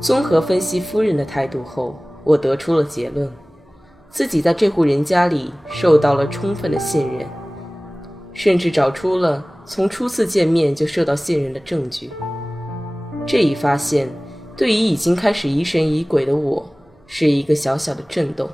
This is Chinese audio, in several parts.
综合分析夫人的态度后，我得出了结论：自己在这户人家里受到了充分的信任，甚至找出了从初次见面就受到信任的证据。这一发现对于已经开始疑神疑鬼的我是一个小小的震动。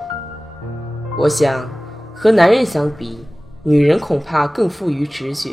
我想，和男人相比，女人恐怕更富于直觉，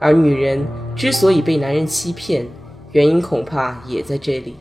而女人之所以被男人欺骗，原因恐怕也在这里。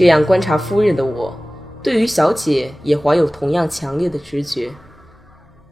这样观察夫人的我，对于小姐也怀有同样强烈的直觉。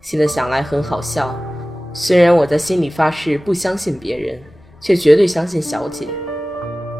现在想来很好笑，虽然我在心里发誓不相信别人，却绝对相信小姐。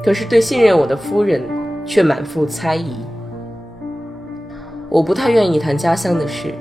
可是对信任我的夫人却满腹猜疑。我不太愿意谈家乡的事，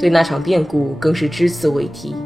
对那场变故更是只字未提，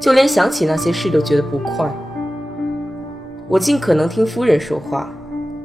就连想起那些事都觉得不快。我尽可能听夫人说话，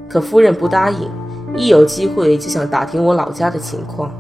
可夫人不答应。一有机会就想打听我老家的情况，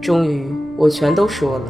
终于我全都说了，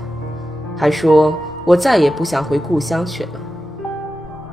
还说我再也不想回故乡去了。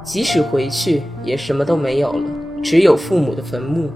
即使回去，也什么都没有了，只有父母的坟墓。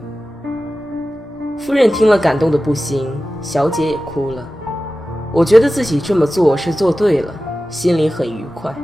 夫人听了，感动的不行，小姐也哭了。我觉得自己这么做是做对了，心里很愉快。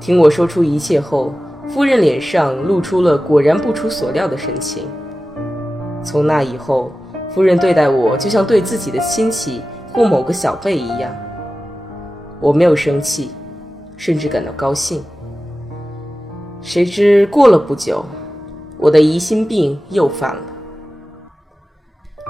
听我说出一切后，夫人脸上露出了果然不出所料的神情。从那以后，夫人对待我就像对自己的亲戚或某个小辈一样。我没有生气，甚至感到高兴。谁知过了不久，我的疑心病又犯了。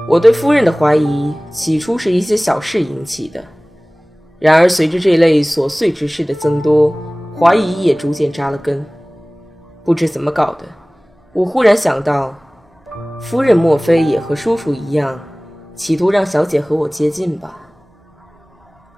我对夫人的怀疑起初是一些小事引起的，然而随着这类琐碎之事的增多，怀疑也逐渐扎了根。不知怎么搞的，我忽然想到。夫人莫非也和叔叔一样，企图让小姐和我接近吧？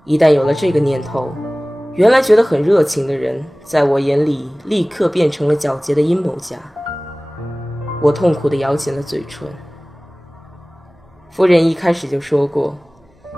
一旦有了这个念头，原来觉得很热情的人，在我眼里立刻变成了狡黠的阴谋家。我痛苦地咬紧了嘴唇。夫人一开始就说过，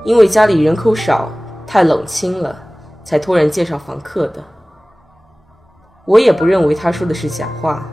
因为家里人口少，太冷清了，才突然介绍房客的。我也不认为她说的是假话。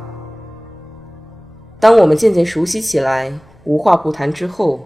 当我们渐渐熟悉起来，无话不谈之后，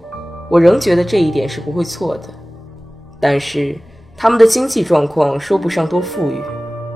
我仍觉得这一点是不会错的。但是他们的经济状况说不上多富裕，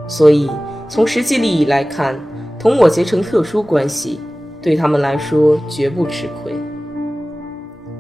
所以从实际利益来看，同我结成特殊关系，对他们来说绝不吃亏。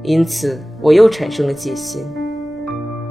因此，我又产生了戒心。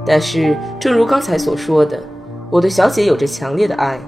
但是，正如刚才所说的，我对小姐有着强烈的爱，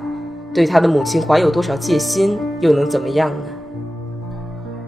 对她的母亲怀有多少戒心，又能怎么样呢？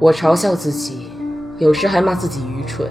我嘲笑自己，有时还骂自己愚蠢。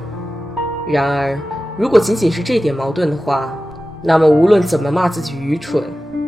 然而，如果仅仅是这点矛盾的话，那么无论怎么骂自己愚蠢，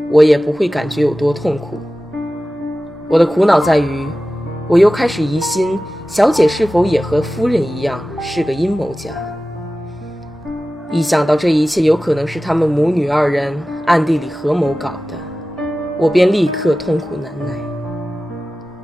我也不会感觉有多痛苦。我的苦恼在于，我又开始疑心小姐是否也和夫人一样是个阴谋家。一想到这一切有可能是他们母女二人暗地里合谋搞的，我便立刻痛苦难耐。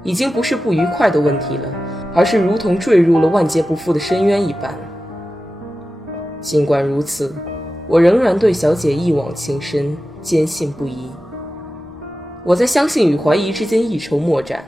已经不是不愉快的问题了，而是如同坠入了万劫不复的深渊一般。尽管如此，我仍然对小姐一往情深，坚信不疑。我在相信与怀疑之间一筹莫展。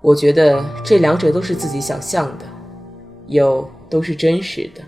我觉得这两者都是自己想象的，又都是真实的。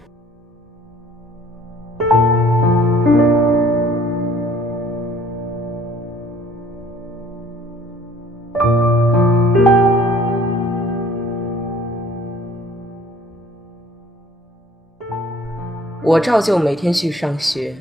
我照旧每天去上学，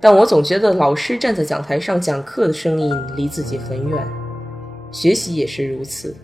但我总觉得老师站在讲台上讲课的声音离自己很远，学习也是如此。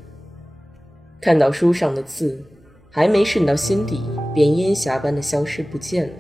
看到书上的字，还没渗到心底，便烟霞般的消失不见了。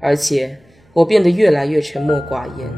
而且我变得越来越沉默寡言。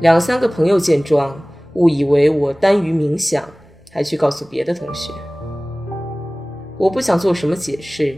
两三个朋友见状，误以为我耽于冥想，还去告诉别的同学。我不想做什么解释，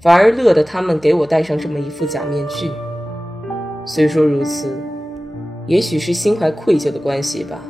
反而乐得他们给我戴上这么一副假面具。虽说如此，也许是心怀愧疚的关系吧。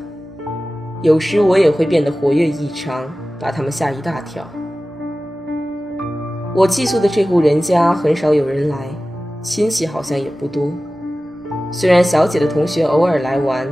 有时我也会变得活跃异常。把他们吓一大跳。我寄宿的这户人家很少有人来，亲戚好像也不多。虽然小姐的同学偶尔来玩，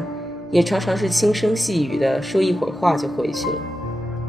也常常是轻声细语的说一会儿话就回去了，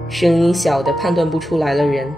声音小的判断不出来了人。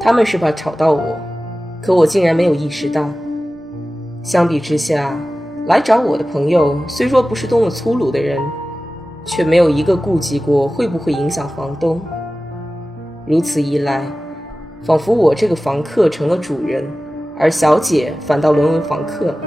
他们是怕吵到我，可我竟然没有意识到。相比之下，来找我的朋友虽说不是多么粗鲁的人。却没有一个顾及过会不会影响房东。如此一来，仿佛我这个房客成了主人，而小姐反倒沦为房客了。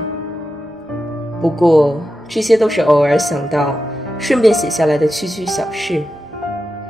不过这些都是偶尔想到，顺便写下来的区区小事。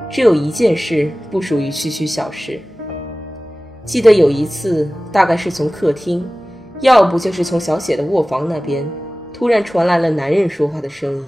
只有一件事不属于区区小事。记得有一次，大概是从客厅，要不就是从小雪的卧房那边，突然传来了男人说话的声音。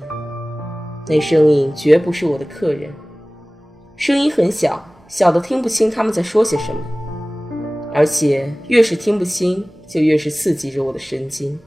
那声音绝不是我的客人，声音很小，小的听不清他们在说些什么，而且越是听不清，就越是刺激着我的神经。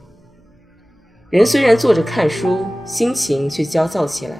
人虽然坐着看书，心情却焦躁起来。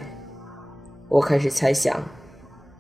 我开始猜想，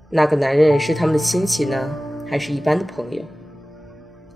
那个男人是他们的亲戚呢，还是一般的朋友？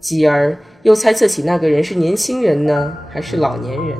继而又猜测起那个人是年轻人呢，还是老年人？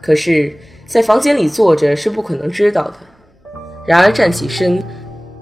可是。在房间里坐着是不可能知道的，然而站起身，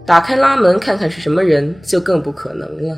打开拉门看看是什么人，就更不可能了。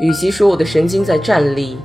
与其说我的神经在站立，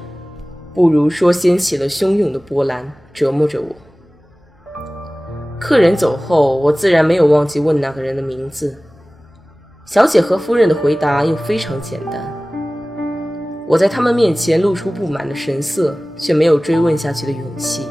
不如说掀起了汹涌的波澜，折磨着我。客人走后，我自然没有忘记问那个人的名字。小姐和夫人的回答又非常简单。我在他们面前露出不满的神色，却没有追问下去的勇气。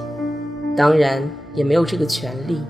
当然也没有这个权利。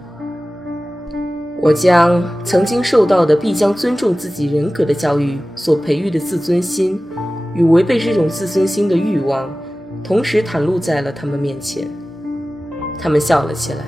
我将曾经受到的必将尊重自己人格的教育所培育的自尊心，与违背这种自尊心的欲望，同时袒露在了他们面前。他们笑了起来。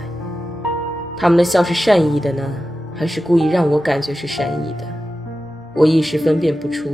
他们的笑是善意的呢，还是故意让我感觉是善意的？我一时分辨不出，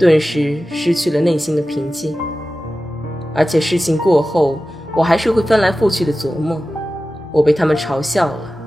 顿时失去了内心的平静。而且事情过后。我还是会翻来覆去的琢磨，我被他们嘲笑了，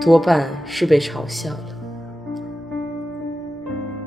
多半是被嘲笑了。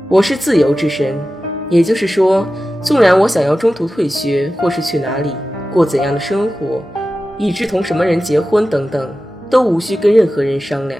我是自由之身，也就是说，纵然我想要中途退学，或是去哪里过怎样的生活，以致同什么人结婚等等，都无需跟任何人商量。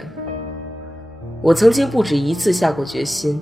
我曾经不止一次下过决心，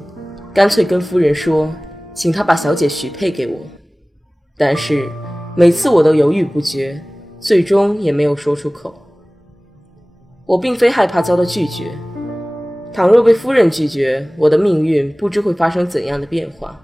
干脆跟夫人说，请她把小姐许配给我，但是。每次我都犹豫不决，最终也没有说出口。我并非害怕遭到拒绝，倘若被夫人拒绝，我的命运不知会发生怎样的变化。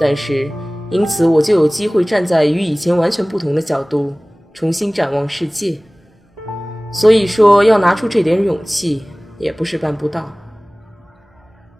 但是，因此我就有机会站在与以前完全不同的角度，重新展望世界。所以说，要拿出这点勇气，也不是办不到。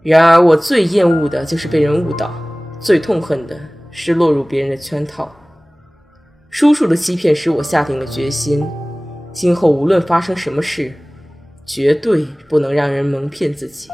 然而，我最厌恶的就是被人误导，最痛恨的是落入别人的圈套。叔叔的欺骗使我下定了决心，今后无论发生什么事，绝对不能让人蒙骗自己。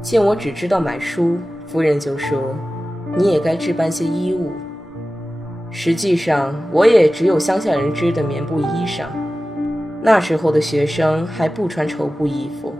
见我只知道买书，夫人就说：“你也该置办些衣物。”实际上，我也只有乡下人织的棉布衣裳。那时候的学生还不穿绸布衣服。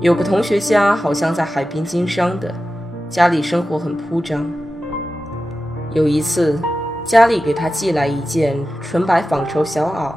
有个同学家好像在海滨经商的，家里生活很铺张。有一次，家里给他寄来一件纯白纺绸小袄，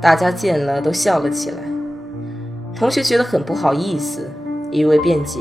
大家见了都笑了起来。同学觉得很不好意思，一味辩解：“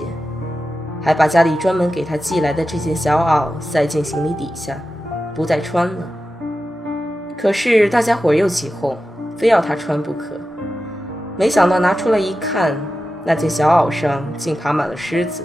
还把家里专门给他寄来的这件小袄塞进行李底下，不再穿了。可是大家伙又起哄，非要他穿不可。没想到拿出来一看，那件小袄上竟爬满了虱子。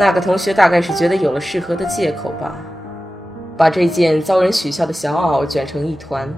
那个同学大概是觉得有了适合的借口吧，把这件遭人取笑的小袄卷成一团，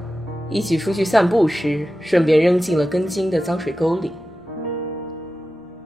一起出去散步时，顺便扔进了根茎的脏水沟里。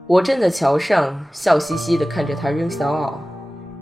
我站在桥上，笑嘻嘻地看着他扔小袄，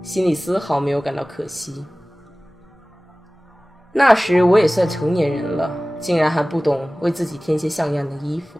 心里丝毫没有感到可惜。那时我也算成年人了，竟然还不懂为自己添些像样的衣服，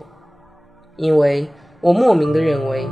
因为我莫名的认为，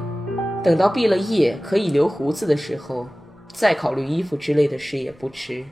等到毕了业可以留胡子的时候，再考虑衣服之类的事也不迟。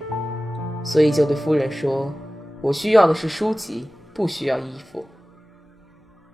所以就对夫人说：“我需要的是书籍，不需要衣服。”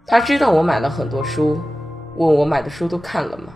他知道我买了很多书。问我买的书都看了吗？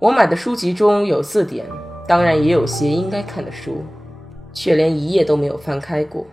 我买的书籍中有字典，当然也有些应该看的书，却连一页都没有翻开过。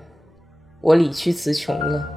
我理屈词穷了。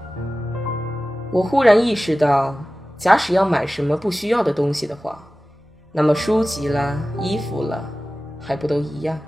我忽然意识到，假使要买什么不需要的东西的话，那么书籍啦、衣服啦，还不都一样？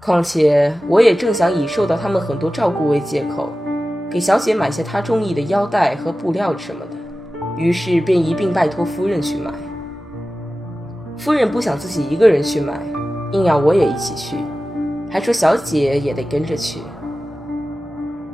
况且我也正想以受到他们很多照顾为借口，给小姐买些她中意的腰带和布料什么的。于是便一并拜托夫人去买。夫人不想自己一个人去买，硬要我也一起去，还说小姐也得跟着去。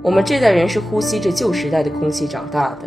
我们这代人是呼吸着旧时代的空气长大的，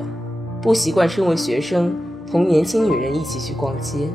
不习惯身为学生同年轻女人一起去逛街。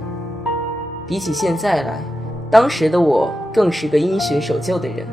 比起现在来，当时的我更是个因循守旧的人，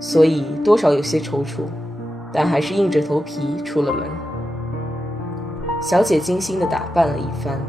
所以多少有些踌躇，但还是硬着头皮出了门。小姐精心地打扮了一番，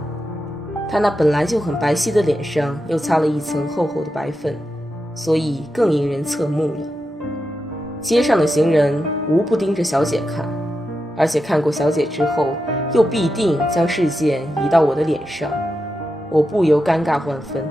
她那本来就很白皙的脸上又擦了一层厚厚的白粉，所以更引人侧目了。街上的行人无不盯着小姐看，而且看过小姐之后，又必定将视线移到我的脸上，我不由尴尬万分。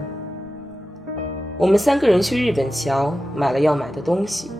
我们三个人去日本桥买了要买的东西，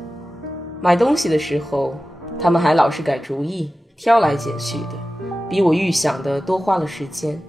买东西的时候，他们还老是改主意，挑来拣去的。比我预想的多花了时间。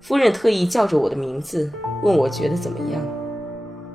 夫人特意叫着我的名字，问我觉得怎么样。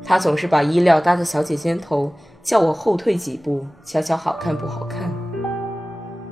她总是把衣料搭在小姐肩头，叫我后退几步，瞧瞧好看不好看。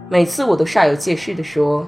每次我都煞有介事地说：“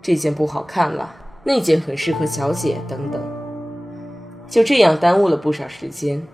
这件不好看了，那件很适合小姐。”等等。就这样耽误了不少时间。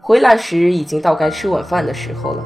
回来时已经到该吃晚饭的时候了。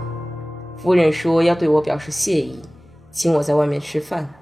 夫人说要对我表示谢意。请我在外面吃饭，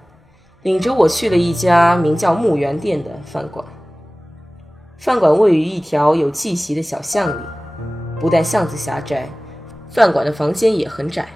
领着我去了一家名叫木园店的饭馆。饭馆位于一条有气息的小巷里，不但巷子狭窄，饭馆的房间也很窄。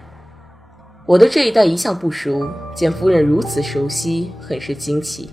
我的这一带一向不熟，见夫人如此熟悉，很是惊奇。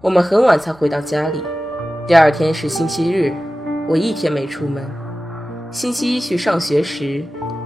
我们很晚才回到家里，第二天是星期日，我一天没出门。星期一去上学时。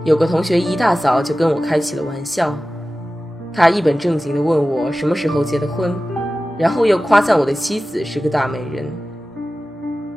有个同学一大早就跟我开起了玩笑，他一本正经地问我什么时候结的婚，然后又夸赞我的妻子是个大美人。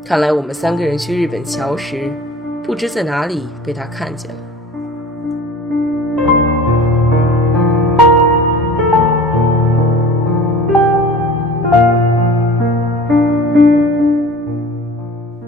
看来我们三个人去日本桥时，不知在哪里被他看见了。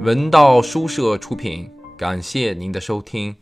文道书社出品，感谢您的收听。